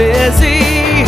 busy.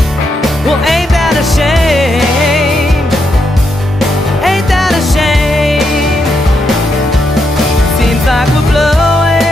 Well, ain't that a shame? Ain't that a shame? Seems like we're blowing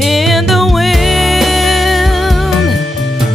in the wind.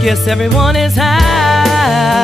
Guess everyone is high,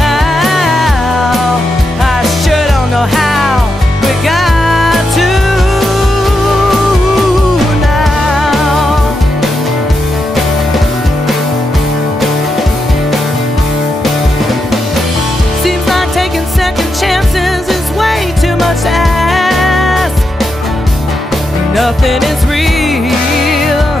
Nothing is real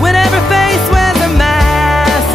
when every face wears a mask.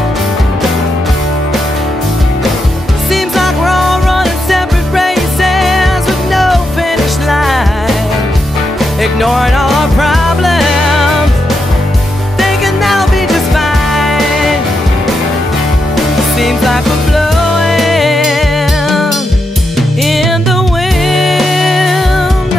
Seems like we're all running separate races with no finish line, ignoring all our problems, thinking that'll be just fine. Seems like we're blowing in the wind,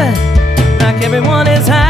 like everyone is high,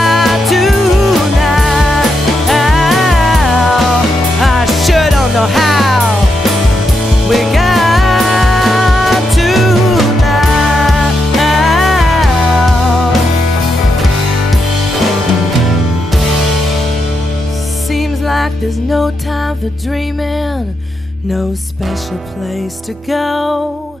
there's no time for dreaming, no special place to go.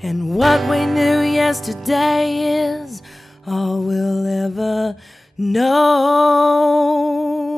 And what we knew yesterday is all we'll ever know.